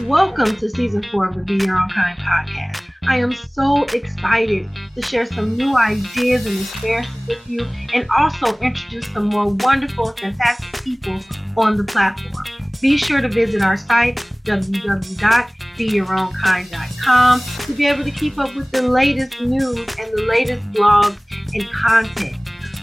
Welcome to season four of the Be Your Own Kind podcast. I am so excited to share some new ideas and experiences with you and also introduce some more wonderful fantastic people on the platform. Be sure to visit our site, www.beyourownkind.com, to be able to keep up with the latest news and the latest blogs and content.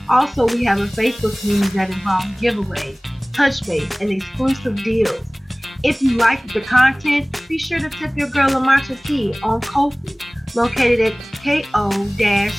Also, we have a Facebook community that involves giveaways, touch base, and exclusive deals. If you like the content, be sure to tip your girl Lamasha T on Ko-fi, located at ko-fi.com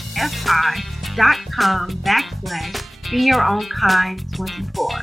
backslash be your own kind 24.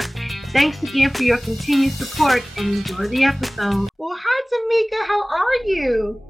Thanks again for your continued support and enjoy the episode. Well, hi Tamika, how are you?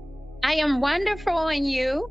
I am wonderful and you?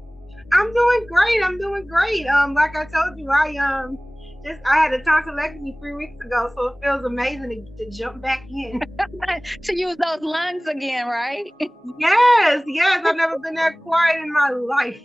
I'm doing great. I'm doing great. Um, like I told you, I um just I had a tonsillectomy three weeks ago, so it feels amazing to, to jump back in. to use those lungs again, right? Yes, yes. I've never been that quiet in my life.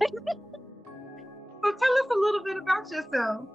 so tell us a little bit about yourself.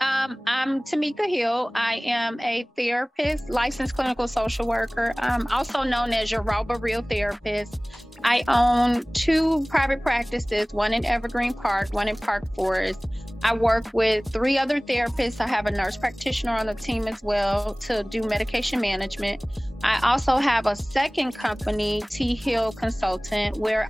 Um, I'm Tamika Hill. I am a therapist, licensed clinical social worker, um, also known as your Raw But Real Therapist. I own two private practices, one in Evergreen Park, one in Park Forest. I work with three other therapists. I have a nurse practitioner on the team as well to do medication management. I also have a second company, T Hill Consultant, where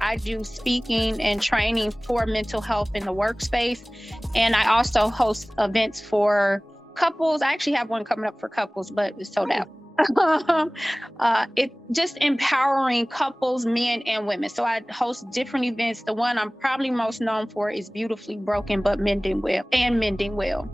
I do speaking and training for mental health in the workspace. And I also host events for couples. I actually have one coming up for couples, but it's sold out. uh, it just empowering couples, men and women. So I host different events. The one I'm probably most known for is Beautifully Broken but Mending Well and Mending Well.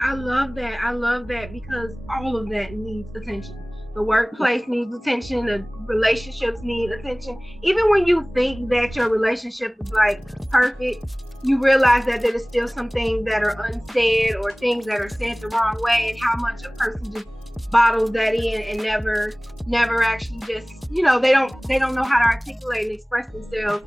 I love that. I love that because all of that needs attention. The workplace needs attention. The relationships need attention. Even when you think that your relationship is like perfect, you realize that there is still some things that are unsaid or things that are said the wrong way, and how much a person just bottles that in and never never actually just you know they don't they don't know how to articulate and express themselves.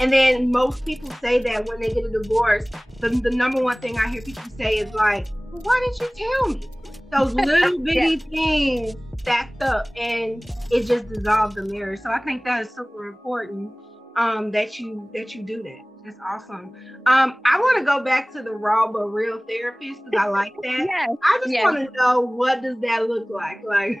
And then most people say that when they get a divorce the, the number one thing i hear people say is like well, why didn't you tell me? Those little bitty things stacked up and it just dissolved the marriage so i think that is super important um that you that you do that that's awesome. Um, I want to go back to the raw but real therapist because I like that. yes, I just yes. want to know what does that look like? Like,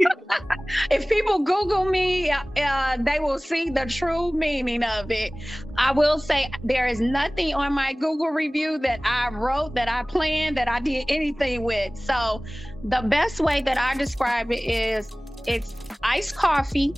if people Google me, uh, they will see the true meaning of it. I will say there is nothing on my Google review that I wrote, that I planned, that I did anything with. So, the best way that I describe it is it's iced coffee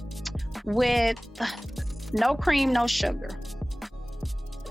with no cream, no sugar.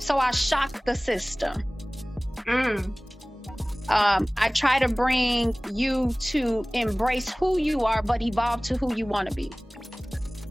So I shock the system. Mm. Um, I try to bring you to embrace who you are, but evolve to who you want to be.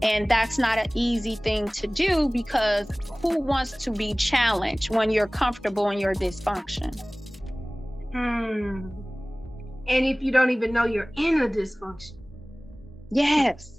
And that's not an easy thing to do because who wants to be challenged when you're comfortable in your dysfunction? Hmm. And if you don't even know you're in a dysfunction. Yes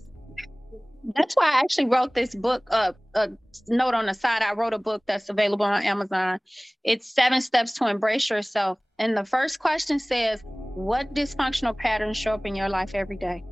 that's why I actually wrote this book. Uh, a note on the side. I wrote a book that's available on Amazon. It's seven steps to embrace yourself. And the first question says, "What dysfunctional patterns show up in your life every day?"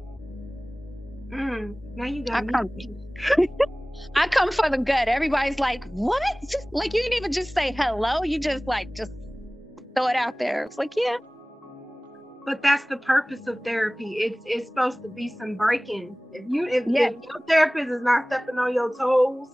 Mm, now you got I come. I come for the gut. Everybody's like, "What?" Like you didn't even just say hello. You just like just throw it out there. It's like, yeah, but that's the purpose of therapy. It's it's supposed to be some breaking. If you if, if your therapist is not stepping on your toes.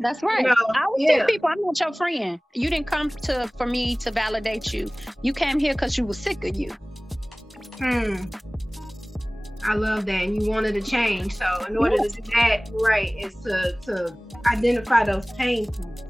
That's right. You know, I always yeah. tell people I'm not your friend. You didn't come to for me to validate you. You came here because you were sick of you. Hmm. I love that. And you wanted to change. So in order yes. to do that, right, is to to identify those pain points.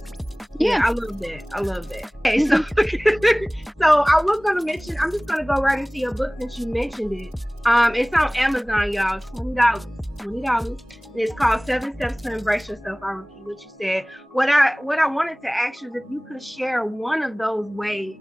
Yeah. I love that. I love that. Okay, so so I was gonna mention. I'm just gonna go right into your book since you mentioned it. Um, it's on Amazon, y'all. Twenty dollars. Twenty dollars. And it's called Seven Steps to Embrace Yourself. I repeat what you said. What I what I wanted to ask you is if you could share one of those ways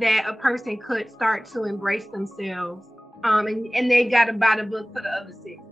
that a person could start to embrace themselves. Um, and, and they got to buy the book for the other six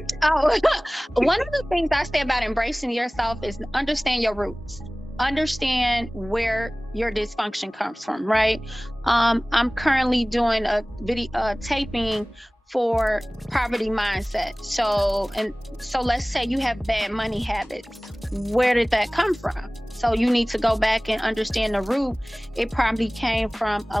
oh, one of the things I say about embracing yourself is understand your roots. Understand where your dysfunction comes from, right? Um, I'm currently doing a video uh, taping for poverty mindset. So, and so let's say you have bad money habits. Where did that come from? So you need to go back and understand the root. It probably came from a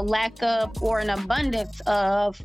lack of or an abundance of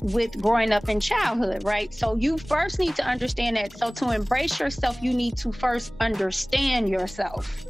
with growing up in childhood, right? So you first need to understand that. So to embrace yourself, you need to first understand yourself.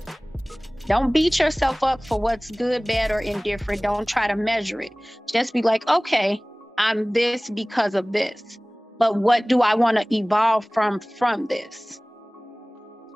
Don't beat yourself up for what's good, bad, or indifferent. Don't try to measure it. Just be like, okay, I'm this because of this. But what do I want to evolve from from this?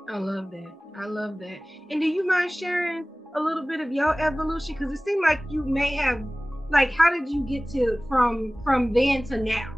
I love that. I love that. And do you mind sharing a little bit of your evolution? Because it seemed like you may have like how did you get to from from then to now?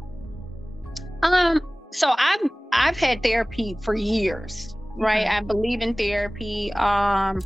Um, so I've I've had therapy for years, right? I believe in therapy. Um,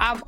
I've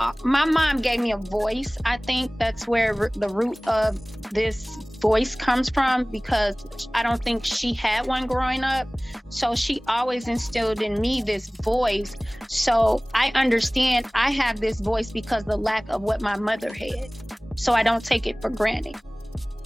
uh, my mom gave me a voice. I think that's where the root of this voice comes from because I don't think she had one growing up. So she always instilled in me this voice. So I understand I have this voice because the lack of what my mother had. So I don't take it for granted.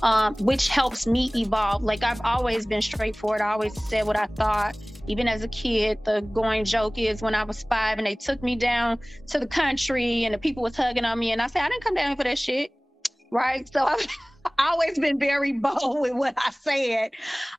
Um, which helps me evolve. Like I've always been straightforward. I always said what I thought. Even as a kid, the going joke is when I was five and they took me down to the country and the people was hugging on me and I said, I didn't come down for that shit. Right. So I've always been very bold with what I said.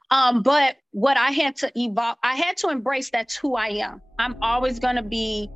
Um, but what I had to evolve, I had to embrace that's who I am. I'm always gonna be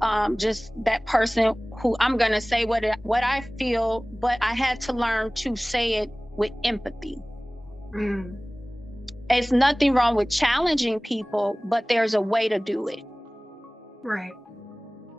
um, just that person who I'm gonna say what what I feel, but I had to learn to say it with empathy. Mm. It's nothing wrong with challenging people, but there's a way to do it. Right.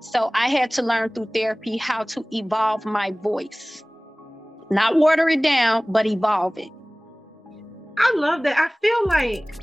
So I had to learn through therapy how to evolve my voice. Not water it down, but evolve it. I love that. I feel like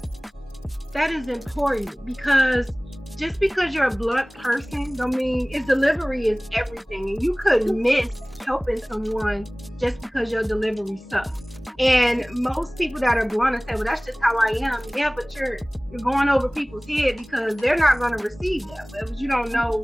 that is important because just because you're a blunt person don't mean its delivery is everything. And you could miss helping someone just because your delivery sucks. And most people that are blunt and say well that's just how i am. Yeah but you're you're going over people's head because they're not going to receive that. But you don't know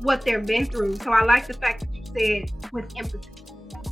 what they've been through. So i like the fact that you said with empathy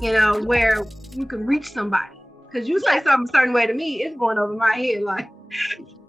you know where you can reach somebody. Because you say something a certain way to me it's going over my head like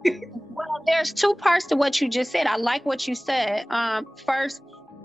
well, there's two parts to what you just said. I like what you said. Um, first,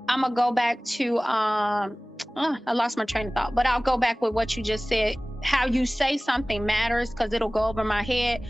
I'm gonna go back to um, oh, I lost my train of thought, but I'll go back with what you just said. How you say something matters because it'll go over my head.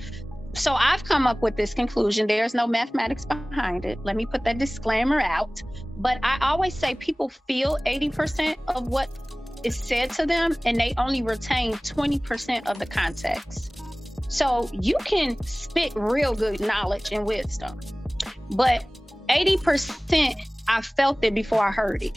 So I've come up with this conclusion. There's no mathematics behind it. Let me put that disclaimer out. But I always say people feel 80% of what is said to them and they only retain 20% of the context. So you can spit real good knowledge and wisdom, but 80% I felt it before I heard it.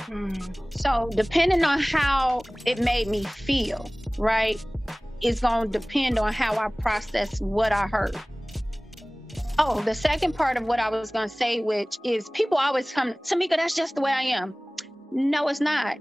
Hmm. So depending on how it made me feel, right, is going to depend on how I process what I heard. Oh, the second part of what I was going to say, which is people always come, Tamika, that's just the way I am. No, it's not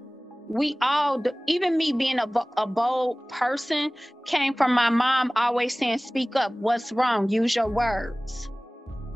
we all, even me being a, a bold person, came from my mom always saying, Speak up, what's wrong? Use your words.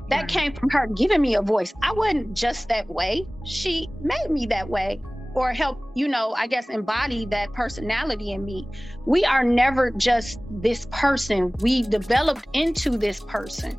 That came from her giving me a voice. I wasn't just that way. She made me that way or help, you know, I guess embody that personality in me. We are never just this person. We developed into this person.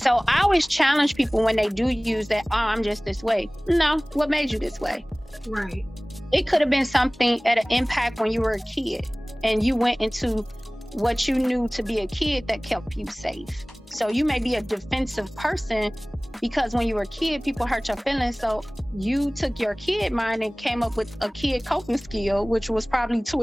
So I always challenge people when they do use that, oh, I'm just this way. No, what made you this way? Right. It could have been something at an impact when you were a kid and you went into what you knew to be a kid that kept you safe. So you may be a defensive person because when you were a kid, people hurt your feelings. So you took your kid mind and came up with a kid coping skill, which was probably to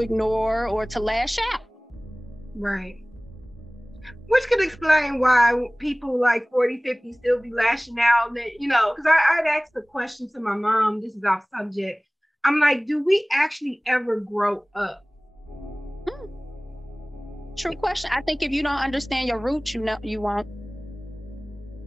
ignore or to lash out. Right. Which could explain why people like 40, 50 still be lashing out. That, you know, because I'd asked the question to my mom, this is off subject. I'm like, do we actually ever grow up? Hmm. True question. I think if you don't understand your roots, you know you won't.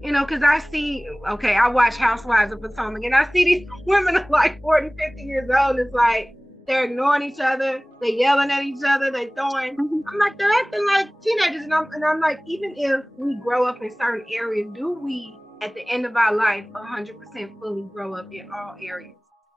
You know, because I see, okay, I watch Housewives of Potomac and I see these women are like 40, 50 years old. It's like, they're ignoring each other. They're yelling at each other. They're throwing. Mm-hmm. I'm like, they're acting like teenagers. And I'm, and I'm like, even if we grow up in certain areas, do we, at the end of our life, 100% fully grow up in all areas?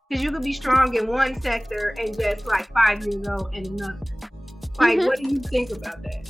Because you could be strong in one sector and just like five years old in another. Like, mm-hmm. what do you think about that?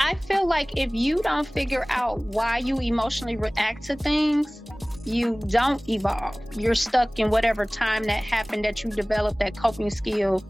I feel like if you don't figure out why you emotionally react to things, you don't evolve. You're stuck in whatever time that happened that you developed that coping skill,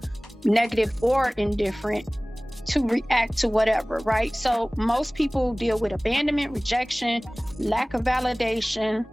negative or indifferent, to react to whatever, right? So most people deal with abandonment, rejection, lack of validation.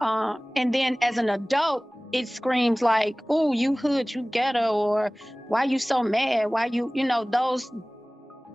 Uh, and then as an adult, it screams like, oh, you hood, you ghetto, or why you so mad? Why you, you know, those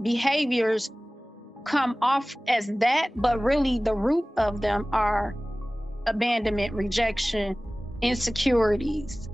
behaviors come off as that, but really the root of them are abandonment, rejection, insecurities.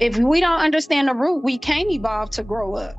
If we don't understand the root, we can't evolve to grow up.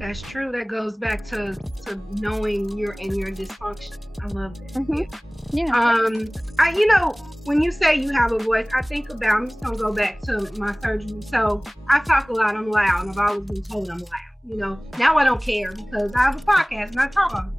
That's true. That goes back to to knowing you're in your dysfunction. I love it. Mm-hmm. Yeah. Um. I you know when you say you have a voice, I think about. I'm just gonna go back to my surgery. So I talk a lot. I'm loud. And I've always been told I'm loud. You know. Now I don't care because I have a podcast and I talk.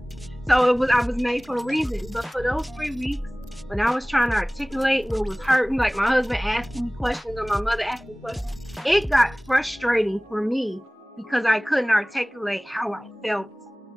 So it was I was made for a reason. But for those three weeks, when I was trying to articulate what was hurting, like my husband asking me questions or my mother asking me questions, it got frustrating for me because I couldn't articulate how I felt.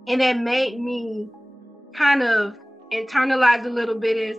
And that made me kind of internalize a little bit is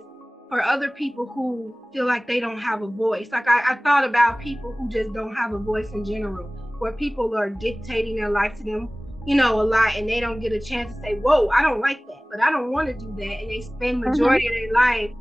for other people who feel like they don't have a voice. Like I, I thought about people who just don't have a voice in general, where people are dictating their life to them, you know, a lot and they don't get a chance to say, Whoa, I don't like that, but I don't want to do that. And they spend mm-hmm. majority mm-hmm. of their life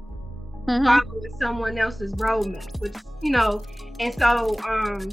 mm-hmm. following someone else's roadmap, which, you know, and so um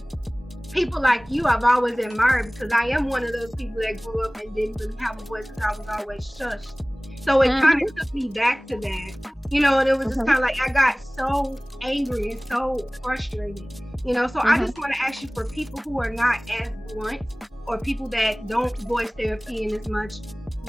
people like you I've always admired because I am one of those people that grew up and didn't really have a voice because I was always shushed. So it mm-hmm. kind of took me back to that, you know, and it was just mm-hmm. kind of like I got so angry and so frustrated, you know. So mm-hmm. I just want to ask you for people who are not as blunt or people that don't voice their opinion as much,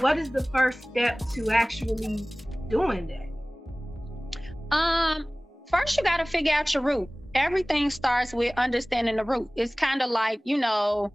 what is the first step to actually doing that? Um, first you got to figure out your root everything starts with understanding the root. It's kind of like, you know,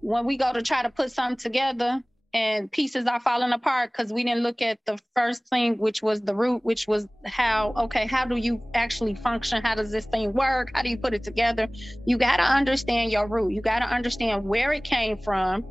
when we go to try to put something together and pieces are falling apart because we didn't look at the first thing, which was the root, which was how, okay, how do you actually function? How does this thing work? How do you put it together? You got to understand your root. You got to understand where it came from.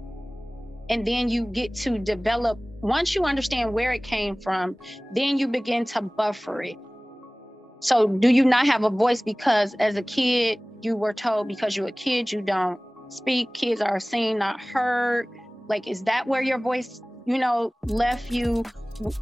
And then you get to develop, once you understand where it came from, then you begin to buffer it so, do you not have a voice because as a kid, you were told because you're a kid, you don't speak, kids are seen, not heard? Like, is that where your voice, you know, left you?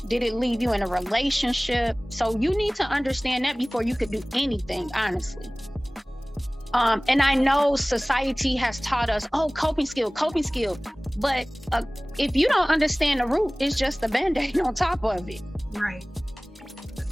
Did it leave you in a relationship? So, you need to understand that before you could do anything, honestly. Um, and I know society has taught us, oh, coping skill, coping skill. But uh, if you don't understand the root, it's just a band aid on top of it. Right.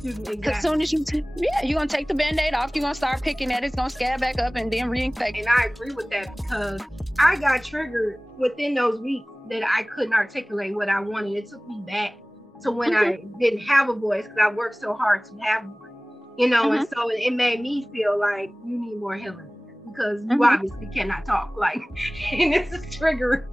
Exactly. As soon as you, t- yeah, you're gonna take the band-aid off. You're gonna start picking at it. It's gonna scab back up and then reinfect. And I agree with that because I got triggered within those weeks that I couldn't articulate what I wanted. It took me back to when mm-hmm. I didn't have a voice because I worked so hard to have one. You know, mm-hmm. and so it made me feel like you need more healing because you mm-hmm. obviously cannot talk. Like, and this is triggering.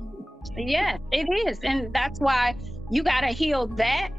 Yeah, it is, and that's why you gotta heal that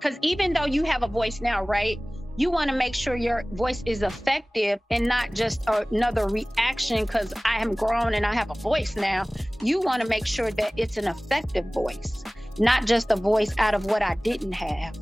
because even though you have a voice now, right? You want to make sure your voice is effective and not just another reaction because I am grown and I have a voice now. You want to make sure that it's an effective voice, not just a voice out of what I didn't have.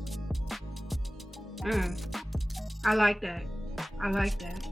Mm. I like that. I like that.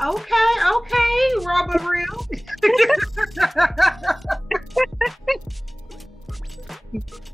Okay, okay, Raw But Real.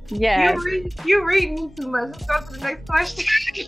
Yeah. You read, you read me too much. Let's go to the next question.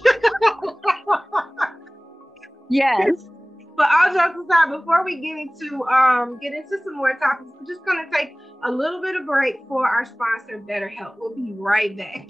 yes. But all jokes aside, before we get into um get into some more topics, we're just gonna take a little bit of break for our sponsor, BetterHelp. We'll be right back.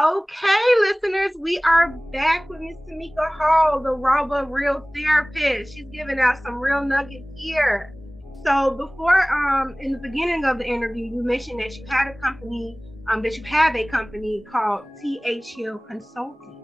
Okay, listeners, we are back with Miss Tamika Hall, the Raw But Real Therapist. She's giving out some real nuggets here. So before, um, in the beginning of the interview, you mentioned that you had a company, um, that you have a company called TH Hill Consulting,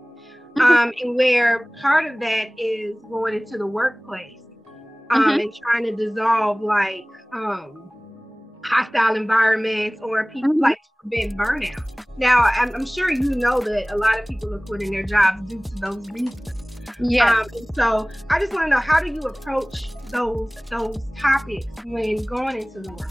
mm-hmm. um, and where part of that is going into the workplace, um, mm-hmm. and trying to dissolve like um hostile environments or people mm-hmm. like prevent burnout. Now, I'm, I'm, sure you know that a lot of people are quitting their jobs due to those reasons. Yeah. Um, so I just want to know how do you approach those those topics when going into the work?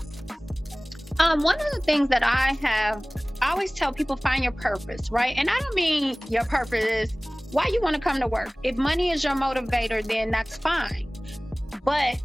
Um, one of the things that I have, I always tell people find your purpose, right? And I don't mean your purpose is why you want to come to work. If money is your motivator, then that's fine. But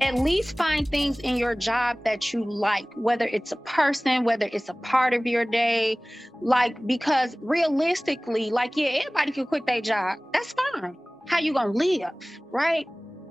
at least find things in your job that you like, whether it's a person, whether it's a part of your day. Like, because realistically, like, yeah, anybody can quit their job. That's fine. How you gonna live, right?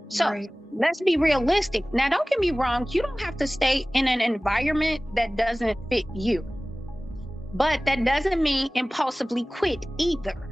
So right. let's be realistic. Now, don't get me wrong, you don't have to stay in an environment that doesn't fit you. But that doesn't mean impulsively quit either.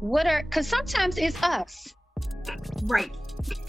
What are because sometimes it's us. Right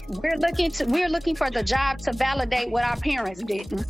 we're looking to we're looking for the job to validate what our parents didn't.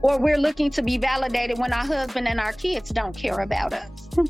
Or we're looking to be validated when our husband and our kids don't care about us.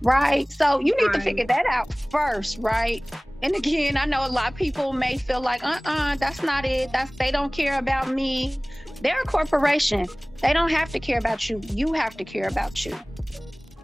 Right? So you need right. to figure that out first right? And again i know a lot of people may feel like uh-uh that's not it. That's they don't care about me. They're a corporation. They don't have to care about you. You have to care about you.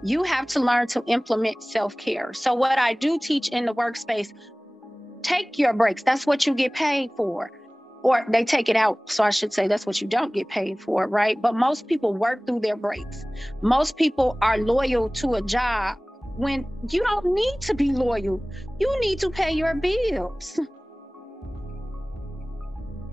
You have to learn to implement self-care. So what i do teach in the workspace take your breaks. That's what you get paid for. Or they take it out. So I should say that's what you don't get paid for, right? But most people work through their breaks. Most people are loyal to a job when you don't need to be loyal. You need to pay your bills.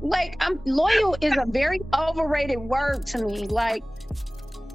like I'm loyal is a very overrated word to me. Like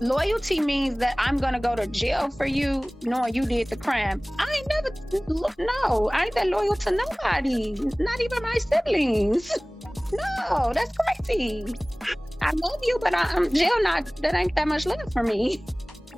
loyalty means that I'm gonna go to jail for you knowing you did the crime. I ain't never no, I ain't that loyal to nobody, not even my siblings. No, that's crazy. I love you, but I, am jail not that ain't that much left for me.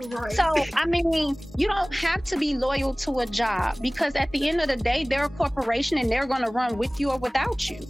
Right. So I mean, you don't have to be loyal to a job because at the end of the day, they're a corporation and they're gonna run with you or without you.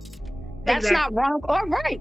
That's exactly. not wrong or right.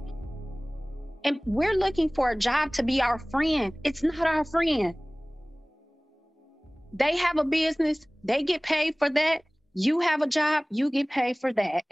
And we're looking for a job to be our friend. It's not our friend. They have a business, they get paid for that. You have a job, you get paid for that.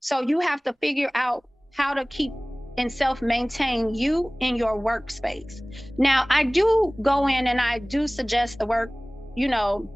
So you have to figure out how to keep and self maintain you in your workspace. Now, I do go in and I do suggest the work, you know,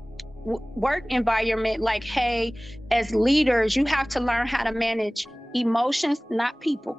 work environment like, hey, as leaders, you have to learn how to manage emotions, not people.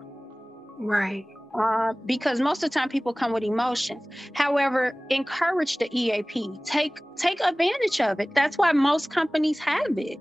Right. Uh, because most of the time people come with emotions. However, encourage the EAP. Take take advantage of it. That's why most companies have it.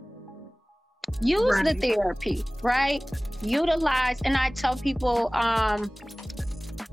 Use right. the therapy, right? Utilize, and I tell people, um,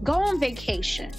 go on vacation.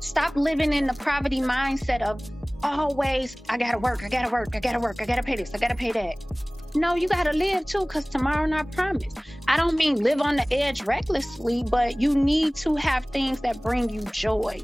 Stop living in the poverty mindset of always, I gotta work, I gotta work, I gotta work, I gotta pay this, I gotta pay that. No, you got to live too, because tomorrow not promised. I don't mean live on the edge recklessly, but you need to have things that bring you joy.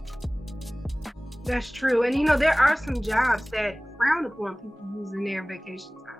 That's true. And you know, there are some jobs that frown upon people using their vacation time.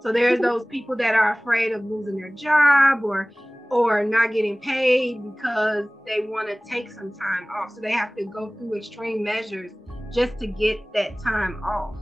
So there's mm-hmm. those people that are afraid of losing their job or or not getting paid because they want to take some time off. So they have to go through extreme measures just to get that time off.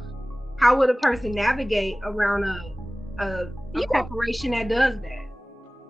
How would a person navigate around a a, a corporation that does that.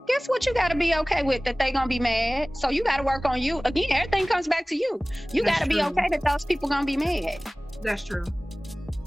Guess what you got to be okay with that they gonna be mad. So you got to work on you again. Everything comes back to you. You got to be okay that those people gonna be mad. That's true.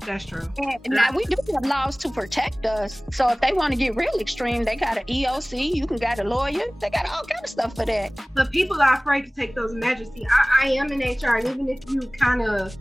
That's true. And now we do have laws to protect us. So if they want to get real extreme, they got an EOC. You can got a lawyer. They got all kind of stuff for that. But people are afraid to take those measures. See, I, I am in HR, and even if you kind of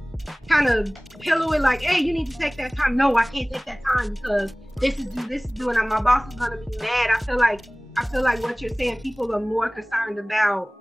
kind of pillow it like, hey, you need to take that time. No, I can't take that time because this is this is doing my boss is gonna be mad. I feel like I feel like what you're saying, people are more concerned about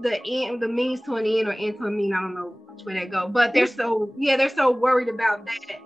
the end the means to an end or end to a mean. I don't know which way they go. But they're so yeah, they're so worried about that.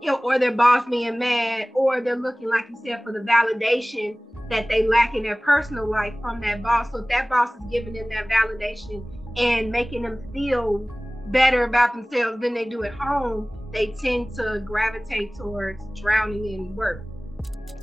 You know, or their boss being mad, or they're looking, like you said, for the validation that they lack in their personal life from that boss. So if that boss is giving them that validation and making them feel better about themselves than they do at home, they tend to gravitate towards drowning in work.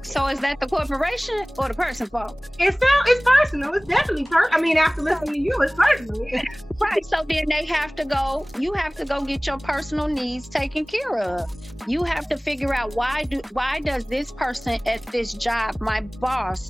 So is that the corporation or the person fault? It's not, it's personal. It's definitely personal. I mean, after listening to you, it's personal. right. So then they have to go. You have to go get your personal needs taken care of. You have to figure out why do why does this person at this job, my boss,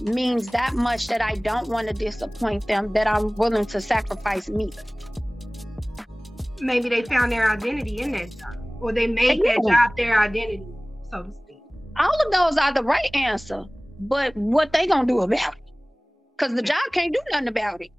means that much that I don't want to disappoint them, that I'm willing to sacrifice me. Maybe they found their identity in that job, or they made that job their identity, so to speak all of those are the right answer, but what they gonna do about it? Because the job can't do nothing about it.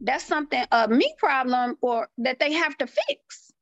That's something a me problem or that they have to fix.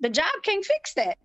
The job can't fix that.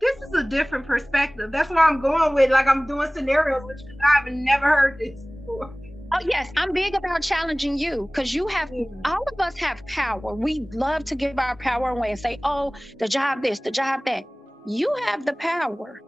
This is a different perspective. That's why I'm going with like I'm doing scenarios, which I've never heard this before. Oh yes, I'm big about challenging you because you have mm-hmm. all of us have power. We love to give our power away and say, "Oh, the job this, the job that." You have the power.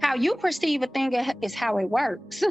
How you perceive a thing is how it works.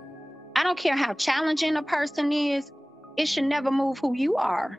I don't care how challenging a person is, it should never move who you are.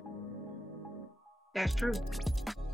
That's true.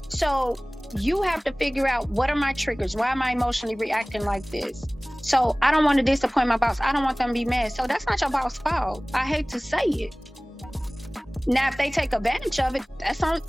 So you have to figure out what are my triggers? Why am I emotionally reacting like this? So I don't want to disappoint my boss. I don't want them to be mad. So that's not your boss' fault. I hate to say it. Now, if they take advantage of it, that's on.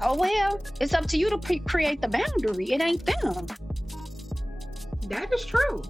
Oh well, it's up to you to pre- create the boundary. It ain't them. That is true.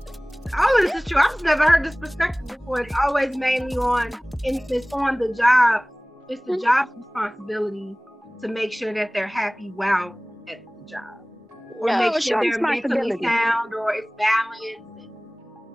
All of this is true. I've never heard this perspective before. It's always mainly on it's on the job. It's the mm-hmm. job's responsibility to make sure that they're happy while at the job. Or no, make sure they're mentally sound or it's balanced.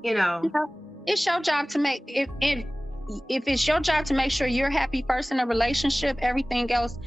You know. It's your job to make if if if it's your job to make sure you're happy first in a relationship, everything else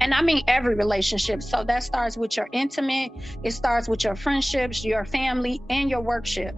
and I mean every relationship. So that starts with your intimate, it starts with your friendships, your family, and your workship.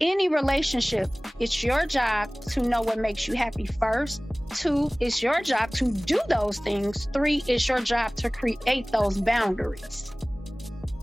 Any relationship, it's your job to know what makes you happy first. Two, it's your job to do those things. Three, it's your job to create those boundaries.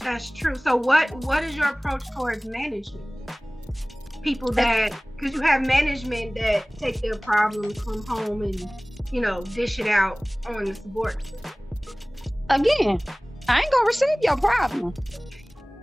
That's true. So what what is your approach towards management? People that because you have management that take their problems, come home and you know, dish it out on the subordinates. Again, I ain't gonna receive your problem.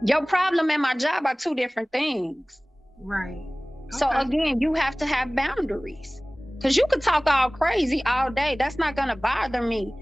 Your problem and my job are two different things. Right. Okay. So again, you have to have boundaries. Cause you could talk all crazy all day. That's not gonna bother me.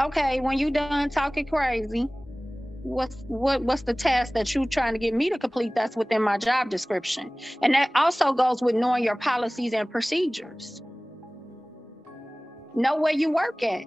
Okay, when you done talking crazy, what's what what's the task that you're trying to get me to complete that's within my job description and that also goes with knowing your policies and procedures know where you work at.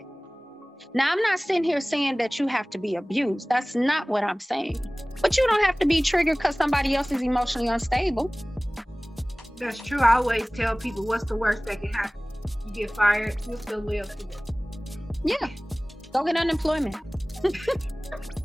Now, I'm not sitting here saying that you have to be abused. That's not what I'm saying. But you don't have to be triggered because somebody else is emotionally unstable. That's true. I always tell people what's the worst that can happen? You get fired, you still live. Yeah. Go get unemployment.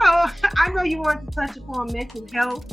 oh, I know you want to touch upon mental health.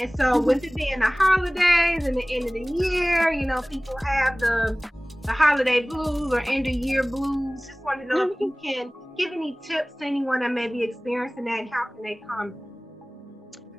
And so, mm-hmm. with it being the holidays and the end of the year, you know, people have the the holiday blues or end of year blues. Just want to know mm-hmm. if you can give any tips to anyone that may be experiencing that and how can they come?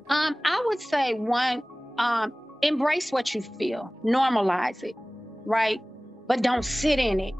Um, I would say one, um, embrace what you feel, normalize it, right? But don't sit in it.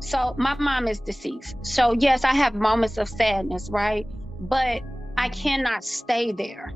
So my mom is deceased. So yes, I have moments of sadness, right? But I cannot stay there.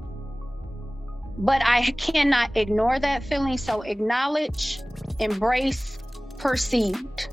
But I cannot ignore that feeling. So acknowledge, embrace, perceived.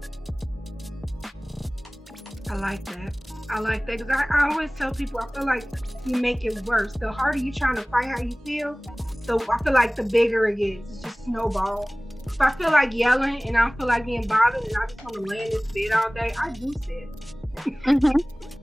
I like that. I like that because I, I, always tell people I feel like you make it worse. The harder you trying to fight how you feel, so I feel like the bigger it gets. It's just snowball. If I feel like yelling and I feel like being bothered and I just want to lay in this bed all day, I do sit. Mm-hmm.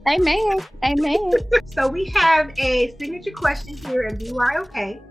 Amen. Amen. so we have a signature question here at BYOK.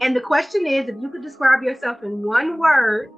And the question is if you could describe yourself in one word,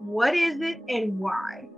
what is it and why?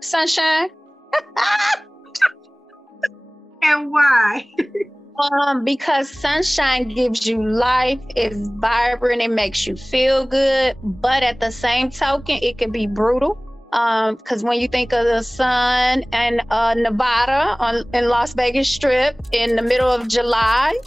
Sunshine. and why? um, because sunshine gives you life, it's vibrant, it makes you feel good, but at the same token, it can be brutal. Um, because when you think of the sun and uh, Nevada on in Las Vegas Strip in the middle of July,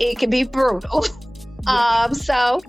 it can be brutal. um, so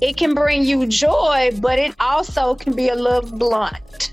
it can bring you joy, but it also can be a little blunt.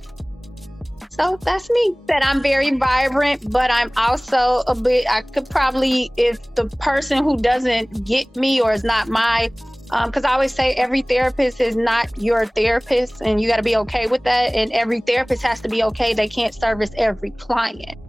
So that's me. That I'm very vibrant, but I'm also a bit. I could probably, if the person who doesn't get me or is not my, because um, I always say every therapist is not your therapist, and you got to be okay with that. And every therapist has to be okay. They can't service every client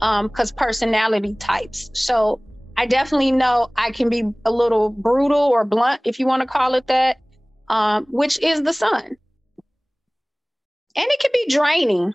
because um, personality types. So I definitely know I can be a little brutal or blunt, if you want to call it that, um, which is the sun. And it can be draining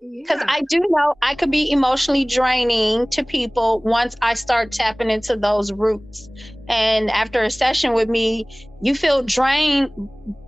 because yeah. I do know I could be emotionally draining to people once I start tapping into those roots. And after a session with me, you feel drained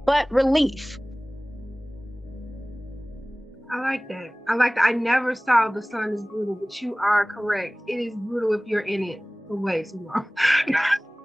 but relief. I like that. I like that. I never saw the sun as brutal, but you are correct. It is brutal if you're in it for way too long.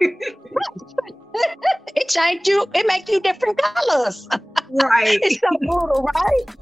it changed you. It makes you different colors. Right. it's so brutal, right?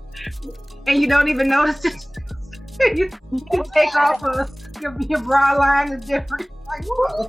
and you don't even notice it. you, you take off a, your, your bra line is different. Like, whoa.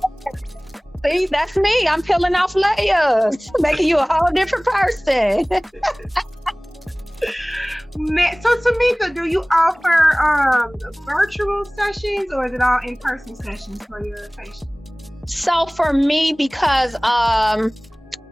See, that's me. I'm peeling off layers, making you a whole different person. so Tamika, do you offer um, virtual sessions or is it all in-person sessions for your patients? So for me, because um,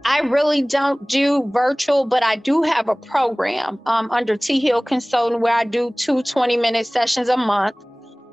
I really don't do virtual, but I do have a program um, under T Hill Consulting where I do two 20 minute sessions a month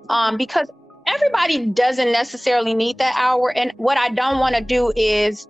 um, because everybody doesn't necessarily need that hour. And what I don't want to do is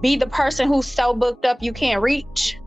be the person who's so booked up you can't reach,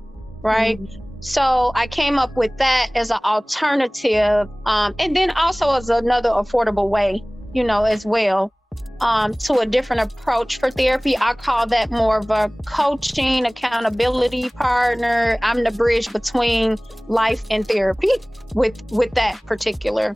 right? Mm-hmm. So I came up with that as an alternative, um, and then also as another affordable way, you know, as well um, to a different approach for therapy. I call that more of a coaching, accountability partner. I'm the bridge between life and therapy with with that particular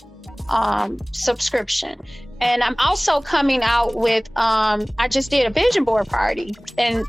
um, subscription. And I'm also coming out with um, I just did a vision board party, and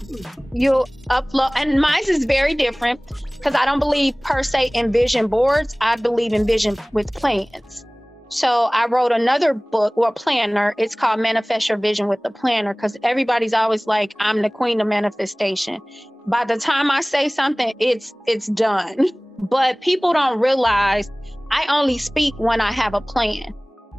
you'll upload. And mine is very different because I don't believe per se in vision boards. I believe in vision with plans. So I wrote another book or planner. It's called Manifest Your Vision with the Planner because everybody's always like, I'm the queen of manifestation. By the time I say something, it's it's done. But people don't realize I only speak when I have a plan.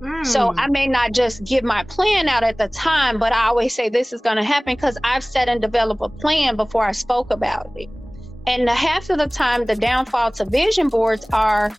Mm. So I may not just give my plan out at the time, but I always say this is going to happen because I've set and developed a plan before I spoke about it. And the half of the time, the downfall to vision boards are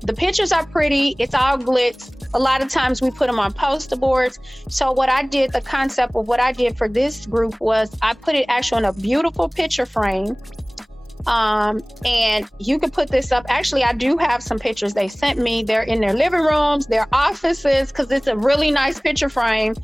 the pictures are pretty, it's all glitz. A lot of times we put them on poster boards. So, what I did, the concept of what I did for this group was I put it actually in a beautiful picture frame. Um, and you can put this up. Actually, I do have some pictures they sent me. They're in their living rooms, their offices, because it's a really nice picture frame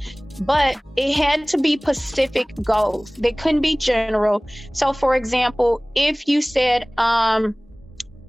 but it had to be specific goals. They couldn't be general. So, for example, if you said, um,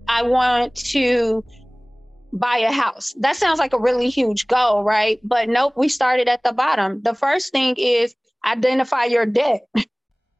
I want to buy a house. That sounds like a really huge goal, right? But nope, we started at the bottom. The first thing is identify your debt.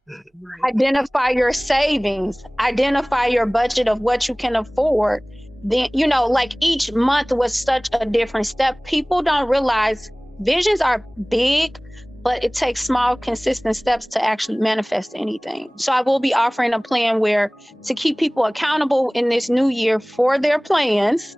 Right. Identify your savings, identify your budget of what you can afford. Then, you know, like each month was such a different step. People don't realize visions are big, but it takes small, consistent steps to actually manifest anything. So I will be offering a plan where to keep people accountable in this new year for their plans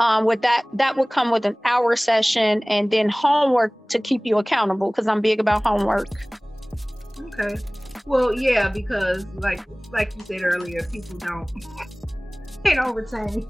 um, with that that would come with an hour session and then homework to keep you accountable because i'm big about homework okay well yeah because like like you said earlier people don't they don't retain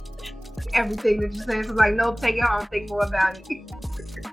everything that you're saying so like nope take it home think more about it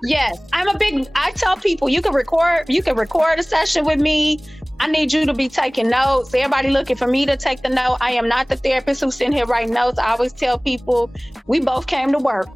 yes i'm a big i tell people you can record you can record a session with me I need you to be taking notes. Everybody looking for me to take the note. I am not the therapist who's sitting here writing notes. I always tell people we both came to work.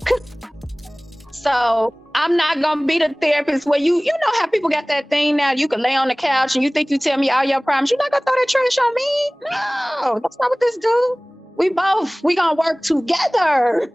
so I'm not gonna be the therapist where you you know how people got that thing now. You can lay on the couch and you think you tell me all your problems. You're not gonna throw that trash on me. No, that's not what this do. We both we gonna work together.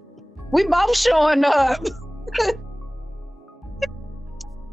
We both showing up.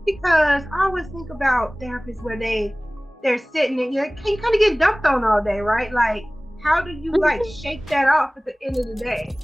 because I always think about therapists where they they're sitting and you you kind of get dumped on all day, right? Like, how do you like mm-hmm. shake that off at the end of the day?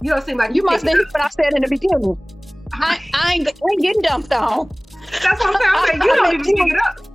You don't seem like you, you must think what I said in the beginning. I, I, ain't, I ain't getting dumped on. That's what I'm saying. I'm like, you don't even pick it up.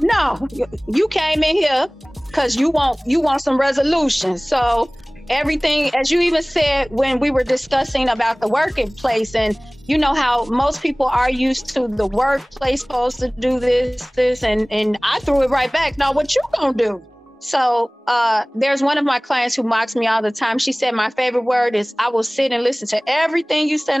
No, you came in here because you want you want some resolution. So everything, as you even said when we were discussing about the workplace, and you know how most people are used to the workplace supposed to do this, this, and and I threw it right back. Now, what you gonna do? So uh, there's one of my clients who mocks me all the time. She said my favorite word is I will sit and listen to everything you said,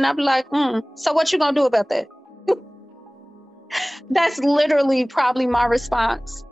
and be like, mm, so what you gonna do about that? That's literally probably my response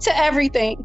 to everything.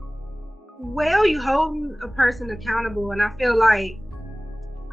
Well, you holding a person accountable, and I feel like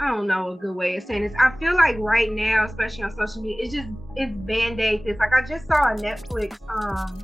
I don't know a good way of saying this. I feel like right now, especially on social media, it's just it's band-aid this. Like I just saw a Netflix um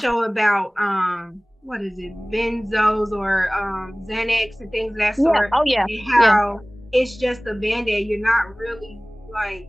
show about um what is it, benzos or um Xanax and things of that sort. Yeah. Oh yeah. And how yeah. it's just a band-aid. You're not really like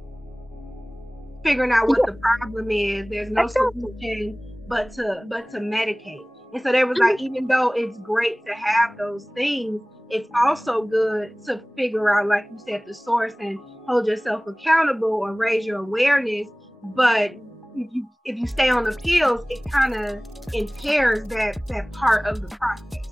figuring out what yeah. the problem is. There's no exactly. solution but to but to medicate. And so there was like, mm-hmm. even though it's great to have those things, it's also good to figure out, like you said, the source and hold yourself accountable or raise your awareness. But if you if you stay on the pills, it kind of impairs that that part of the process.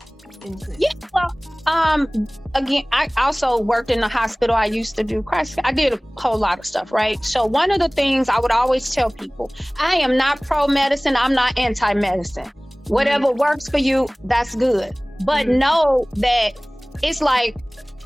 Yeah, well, um, again, I also worked in the hospital. I used to do crisis. I did a whole lot of stuff, right? So one of the things I would always tell people, I am not pro medicine. I'm not anti medicine. Whatever mm-hmm. works for you, that's good. But mm-hmm. know that it's like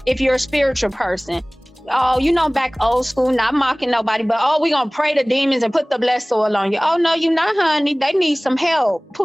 if you're a spiritual person, oh, you know, back old school, not mocking nobody, but oh, we're gonna pray to demons and put the blessed oil on you. Oh no, you not, honey. They need some help.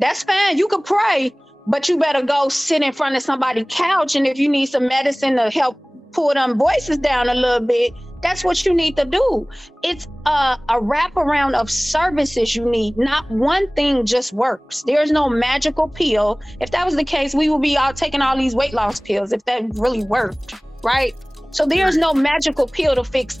That's fine. You can pray, but you better go sit in front of somebody's couch. And if you need some medicine to help pull them voices down a little bit, that's what you need to do. It's a, a wraparound of services you need. Not one thing just works. There's no magical pill. If that was the case, we would be all taking all these weight loss pills if that really worked, right? So there's no magical pill to fix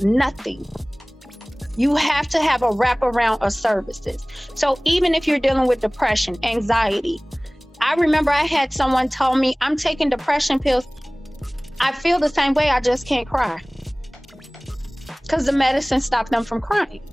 nothing. You have to have a wraparound of services. So even if you're dealing with depression, anxiety, I remember I had someone tell me, I'm taking depression pills. I feel the same way, I just can't cry. Because the medicine stopped them from crying.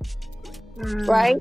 Mm. Right?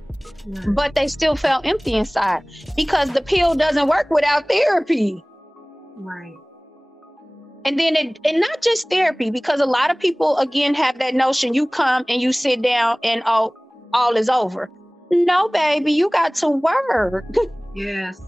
Mm. But they still felt empty inside because the pill doesn't work without therapy. Right. And then it, and not just therapy, because a lot of people again have that notion you come and you sit down and all all is over. No, baby, you got to work. Yes.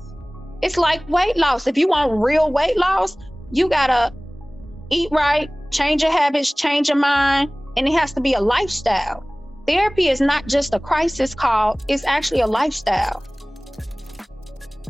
It's like weight loss. If you want real weight loss, you gotta eat right, change your habits, change your mind, and it has to be a lifestyle. Therapy is not just a crisis call, it's actually a lifestyle.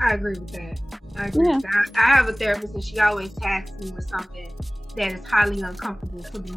I agree with that. I agree. Yeah. I, I, have a therapist, and she always tasks me with something that is highly uncomfortable for me.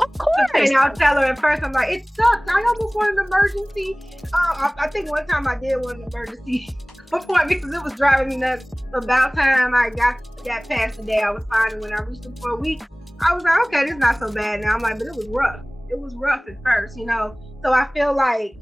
Of course. And I'll tell her at first, I'm like, it sucks. I almost want an emergency. Uh, I, I, think one time I did want an emergency appointment because it was driving me nuts. About time I got that past the day, I was fine. And when I reached the four weeks, I was like, okay, this is not so bad now. I'm like, but it was rough. It was rough at first, you know. So I feel like,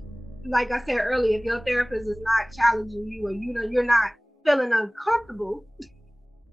like I said earlier, if your therapist is not challenging you or you know you're not feeling uncomfortable,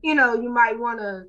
you know, you might want to,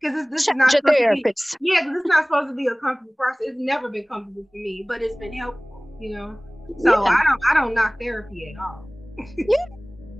because this, this is not supposed to be, yeah, because it's not supposed to be a comfortable process. It's never been comfortable for me, but it's been helpful, you know. So yeah. I don't, I don't knock therapy at all. yeah.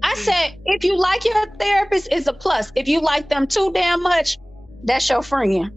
I said, if you like your therapist, it's a plus. If you like them too damn much, that's your friend.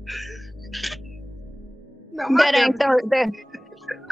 No, that ain't the,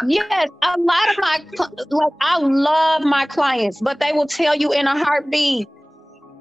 yes, a lot of my like I love my clients, but they will tell you in a heartbeat,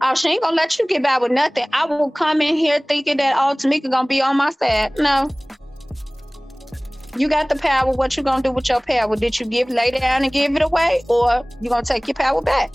oh, she ain't gonna let you get by with nothing. I will come in here thinking that oh, Tamika gonna be on my side. No. You got the power. What you gonna do with your power? Did you give lay down and give it away, or you gonna take your power back?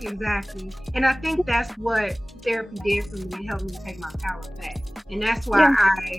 Exactly. And I think that's what therapy did for me. It helped me take my power back. And that's why yeah. I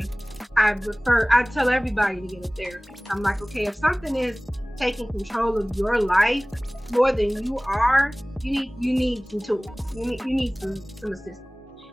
I refer I tell everybody to get a therapist. I'm like, okay, if something is taking control of your life more than you are, you need you need some tools. You need you need some some assistance.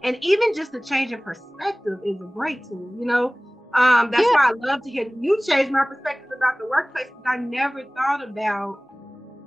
And even just a change in perspective is a great tool, you know. Um, that's yeah. why I love to hear you change my perspective about the workplace because I never thought about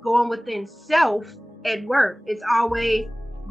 going within self at work. It's always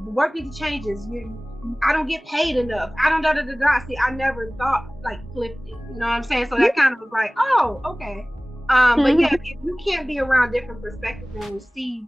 work needs changes. You, I don't get paid enough. I don't da da da da. See, I never thought like flipped it. You know what I'm saying? So that kind of was like, oh, okay. Um, but mm-hmm. yeah, if you can't be around different perspectives and see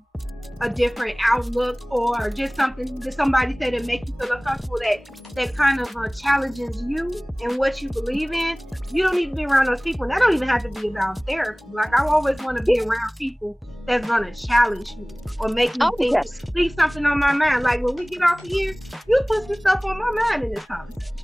a different outlook or just something that somebody said that make you feel uncomfortable that that kind of uh, challenges you and what you believe in, you don't need to be around those people. And that don't even have to be about therapy. Like I always want to be around people that's gonna challenge me or make me oh, think yes. leave something on my mind. Like when we get off of here, you put some stuff on my mind in this conversation.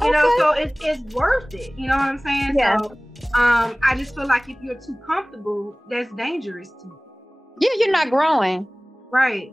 You okay. know, so it's it's worth it. You know what I'm saying? Yeah. So um, I just feel like if you're too comfortable, that's dangerous to me. Yeah, you're not growing. Right.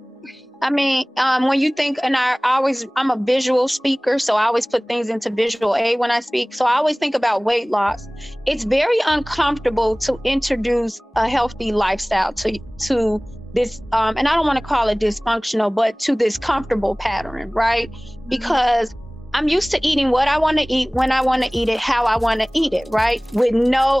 I mean, um, when you think, and I always, I'm a visual speaker, so I always put things into visual aid when I speak. So I always think about weight loss. It's very uncomfortable to introduce a healthy lifestyle to to this, um, and I don't want to call it dysfunctional, but to this comfortable pattern, right? Mm-hmm. Because I'm used to eating what I want to eat when I want to eat it, how I want to eat it, right? With no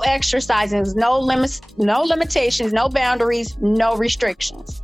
exercises, no limits, no limitations, no boundaries, no restrictions.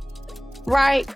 Right?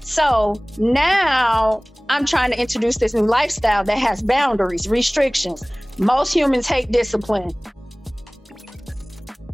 So now I'm trying to introduce this new lifestyle that has boundaries, restrictions. Most humans hate discipline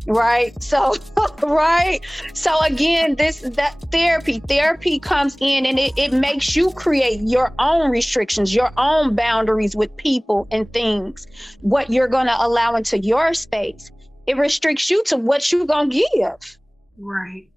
right? So right? So again this that therapy therapy comes in and it, it makes you create your own restrictions your own boundaries with people and things. What you're going to allow into your space it restricts you to what you're going to give. Right.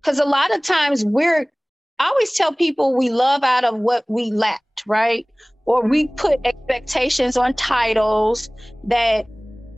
Because a lot of times we're I always tell people we love out of what we lacked right? Or we put expectations on titles that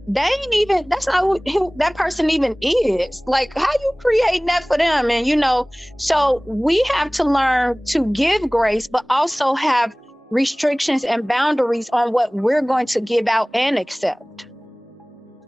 they ain't even that's not who that person even is. Like how you creating that for them? And you know so we have to learn to give grace but also have restrictions and boundaries on what we're going to give out and accept.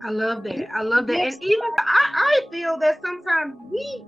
I love that. I love that. Yes. and even I, I feel that sometimes we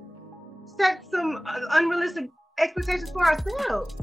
set some uh, unrealistic expectations for ourselves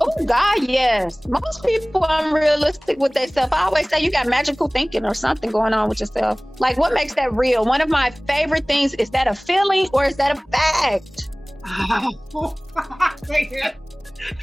Oh God, yes. Most people are unrealistic with themselves. I always say you got magical thinking or something going on with yourself. Like what makes that real? One of my favorite things is that a feeling or is that a fact?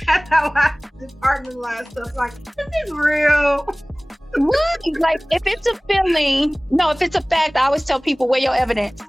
That's how I departmentalize stuff. Like, is this is real. Right. Like if it's a feeling, no, if it's a fact, I always tell people where your evidence.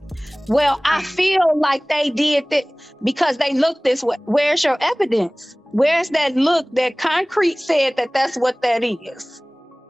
Well, I mm. feel like they did that because they look this way. Where's your evidence? Where's that look that concrete said that that's what that is?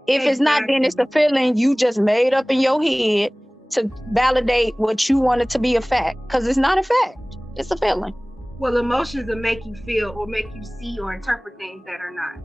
If exactly. it's not, then it's a feeling you just made up in your head to validate what you wanted to be a fact because it's not a fact, it's a feeling. Well, emotions will make you feel or make you see or interpret things that are not.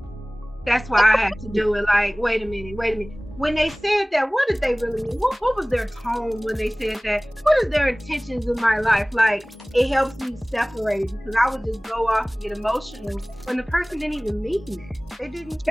That's why I had to do it. Like, wait a minute, wait a minute when they said that, what did they really mean? What, what was their tone when they said that? What is their intentions in my life? Like, it helps me separate because I would just go off and get emotional when the person didn't even mean that. They didn't,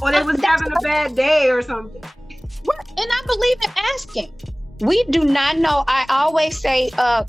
or they was having a bad day or something. And I believe in asking. We do not know. I always say, uh,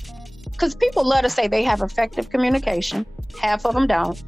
because people love to say they have effective communication. Half of them don't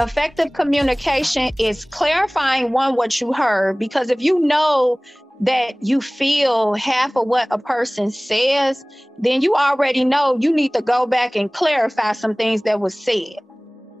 effective communication is clarifying one what you heard because if you know that you feel half of what a person says then you already know you need to go back and clarify some things that was said.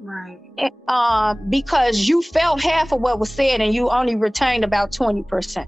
Right. Uh, because you felt half of what was said and you only retained about 20%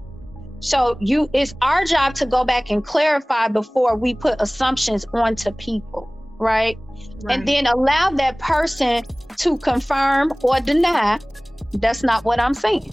so you it's our job to go back and clarify before we put assumptions onto people right? right? And then allow that person to confirm or deny that's not what I'm saying.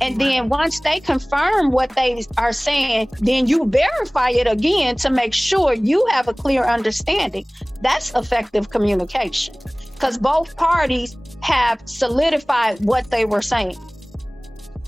And then once they confirm what they are saying, then you verify it again to make sure you have a clear understanding. That's effective communication because both parties have solidified what they were saying.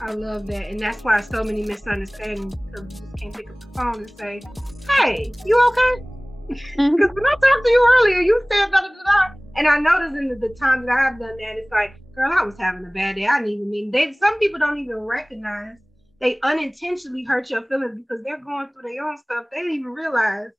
I love that. And that's why so many misunderstandings because you just can't pick up the phone and say, Hey, you okay? Because mm-hmm. when I talked to you earlier, you said da da da da. And I noticed in the, the time that I've done that, it's like, girl, I was having a bad day. I didn't even mean they some people don't even recognize they unintentionally hurt your feelings because they're going through their own stuff. They didn't even realize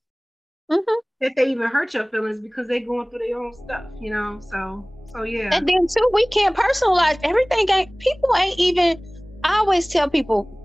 mm-hmm. that they even hurt your feelings because they're going through their own stuff, you know. So so yeah. And then too, we can't personalize everything ain't people ain't even I always tell people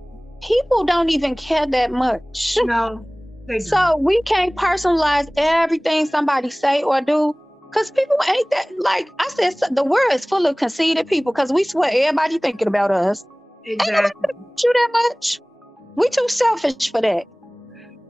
people don't even care that much. No. So we can't personalize everything somebody say or do. Cause people ain't that like I said. The world is full of conceited people. Cause we swear everybody thinking about us. Exactly. Ain't you that much. We too selfish for that.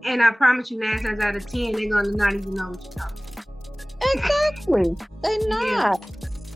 And I promise you, nine times out of ten, they're gonna not even know what you're talking about. Exactly. They're not.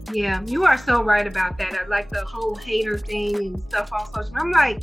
Yeah. yeah, you are so right about that. I like the whole hater thing and stuff on social. I'm like,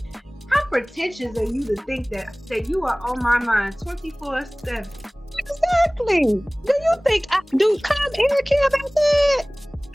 how pretentious are you to think that that you are on my mind 24 7? Exactly. Do you think I do come Eric care about that?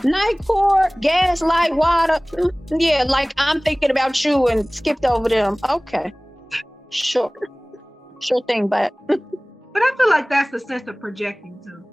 Night court, gaslight, water. Mm, Yeah, like I'm thinking about you and skipped over them. Okay. Sure. Sure thing, but But I feel like that's the sense of projecting too.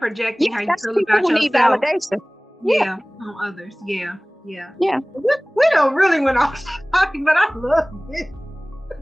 Projecting yeah, how you feel about yourself. validation. Yeah. on others. Yeah. Yeah. Yeah. We, we don't really went off topic, but I love it.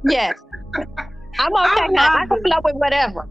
Yes. I'm okay. I now. I can flow with whatever.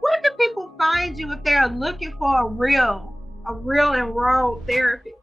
Where do people find you if they're looking for a real, a real and raw therapist?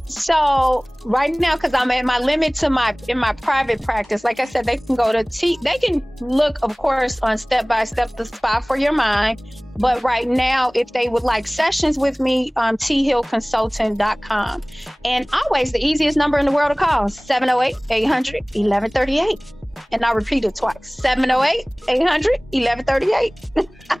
So right now, because I'm at my limit to my in my private practice, like I said, they can go to T. They can look, of course, on step by step the spa for your mind. But right now, if they would like sessions with me, um, thillconsultant.com. And always the easiest number in the world to call 708 800 1138. And I'll repeat it twice 708 800 1138.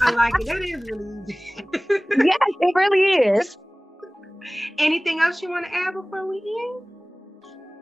I like it. That is really easy. Yes, it really is. Anything else you want to add before we end?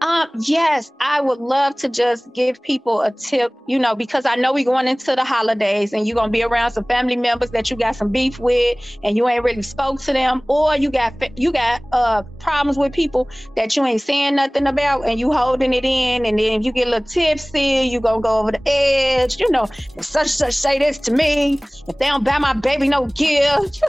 Um, yes, I would love to just give people a tip, you know, because I know we're going into the holidays and you're gonna be around some family members that you got some beef with and you ain't really spoke to them, or you got you got uh problems with people that you ain't saying nothing about and you holding it in, and then you get a little tipsy, you gonna go over the edge, you know, such such say this to me. If they don't buy my baby no gift,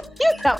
you know,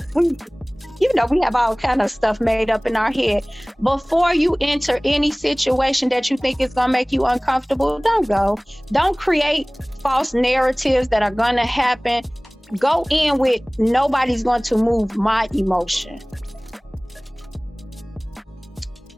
you know, we have all kind of stuff made up in our head. Before you enter any situation that you think is going to make you uncomfortable, don't go. Don't create false narratives that are going to happen. Go in with nobody's going to move my emotion.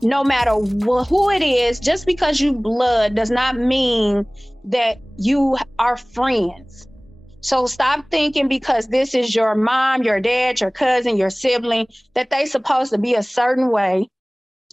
No matter wh- who it is, just because you blood does not mean that you are friends. So stop thinking because this is your mom, your dad, your cousin, your sibling, that they supposed to be a certain way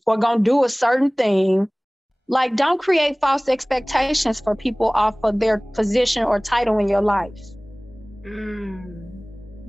or gonna do a certain thing. Like don't create false expectations for people off of their position or title in your life. Mm,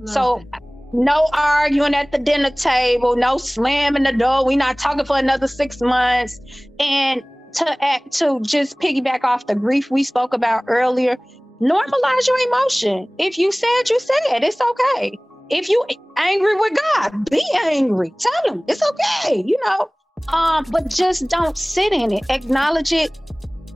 So it. no arguing at the dinner table, no slamming the door. We're not talking for another six months. And to act to just piggyback off the grief we spoke about earlier, normalize your emotion. If you said, you said, it's okay. If you angry with God, be angry. Tell him it's okay, you know. Um, but just don't sit in it. Acknowledge it,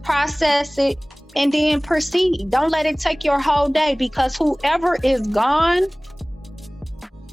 process it, and then proceed. Don't let it take your whole day because whoever is gone,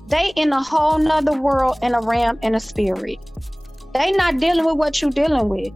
they in a whole nother world in a realm in a spirit. They not dealing with what you're dealing with.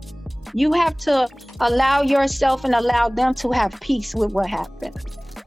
You have to allow yourself and allow them to have peace with what happened.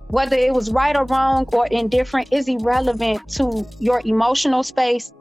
Whether it was right or wrong or indifferent is irrelevant to your emotional space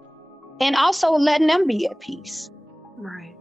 and also letting them be at peace. Right.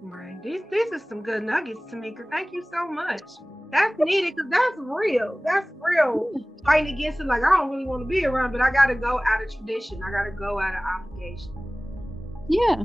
Right. These these are some good nuggets, Tamika. Thank you so much. That's needed because that's real. That's real. Fighting against it, like I don't really want to be around, but I gotta go out of tradition. I gotta go out of obligation. Yeah.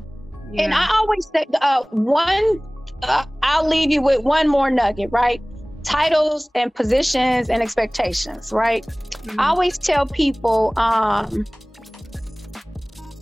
Yeah. And I always say, uh, one, uh, I'll leave you with one more nugget, right? Titles and positions and expectations, right? Mhm. I always tell people, um,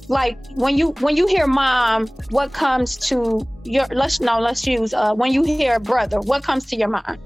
like when you when you hear mom, what comes to your let's no let's use uh, when you hear brother, what comes to your mind,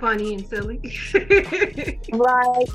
funny and silly. right?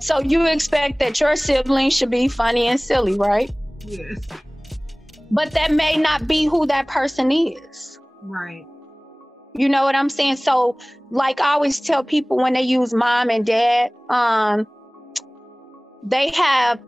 So you expect that your siblings should be funny and silly, right? Yes. But that may not be who that person is. Right. You know what I'm saying? So, like I always tell people when they use mom and dad, um, they have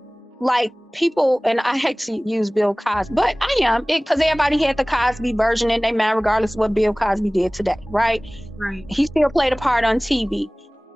like people, and I hate to use Bill Cosby, but I am it because everybody had the Cosby version in their mind, regardless of what Bill Cosby did today, right? Right. He still played a part on TV,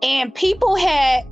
and people had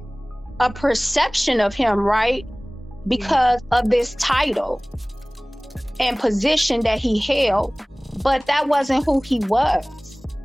a perception of him, right? Because of this title and position that he held, but that wasn't who he was.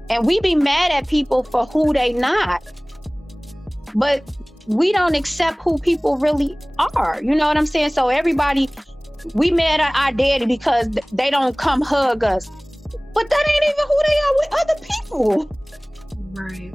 And we be mad at people for who they not. But we don't accept who people really are. You know what I'm saying? So everybody, we mad at our daddy because they don't come hug us. but that ain't even who they are with other people. Right.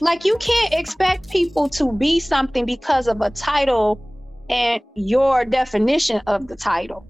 Like you can't expect people to be something because of a title and your definition of the title.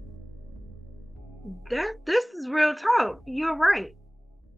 That this is real talk. You're right.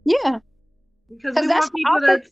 Yeah. Because we want people to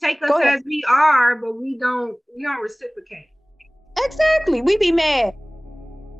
take us as we are, but we don't we don't reciprocate. Exactly. We be mad.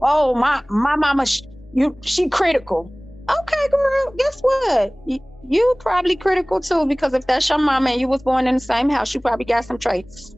Oh, my my mama you she critical. Okay, girl, guess what? You, you probably critical too, because if that's your mama and you was born in the same house, you probably got some traits.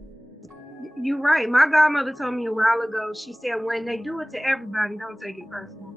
You're right. My godmother told me a while ago, she said when they do it to everybody, don't take it personal.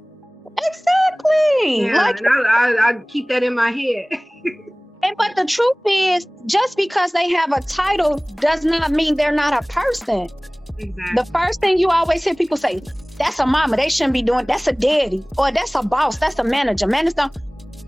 Exactly. Yeah, like, and I, I, I keep that in my head. and but the truth is, just because they have a title does not mean they're not a person. Exactly. The first thing you always hear people say, that's a mama. They shouldn't be doing. That's a daddy, or that's a boss. That's a manager. Managers,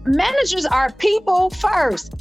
managers are people first.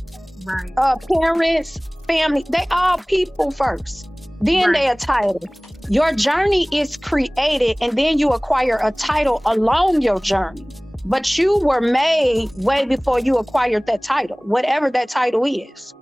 Right. Uh, parents, family. They all people first. Then they are title. Your journey is created, and then you acquire a title along your journey. But you were made way before you acquired that title, whatever that title is.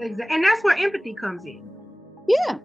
Exactly. And that's where empathy comes in. Yeah.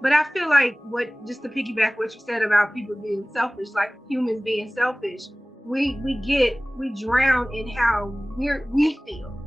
But I feel like what just to piggyback what you said about people being selfish, like humans being selfish, we we get we drown in how we're we feel.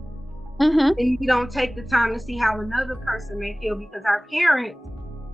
Mm-hmm. And you don't take the time to see how another person may feel because our parents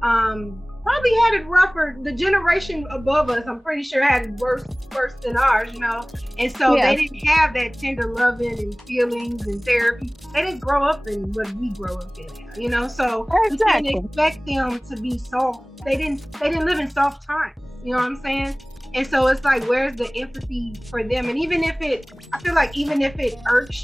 um probably had it rougher. The generation above us, I'm pretty sure, had it worse worse than ours, you know. And so yeah. they didn't have that tender loving and feelings and therapy. They didn't grow up in what we grow up in, you know. So exactly. we didn't expect them to be soft. They didn't. They didn't live in soft times. You know what I'm saying? And so it's like, where's the empathy for them? And even if it, I feel like even if it irks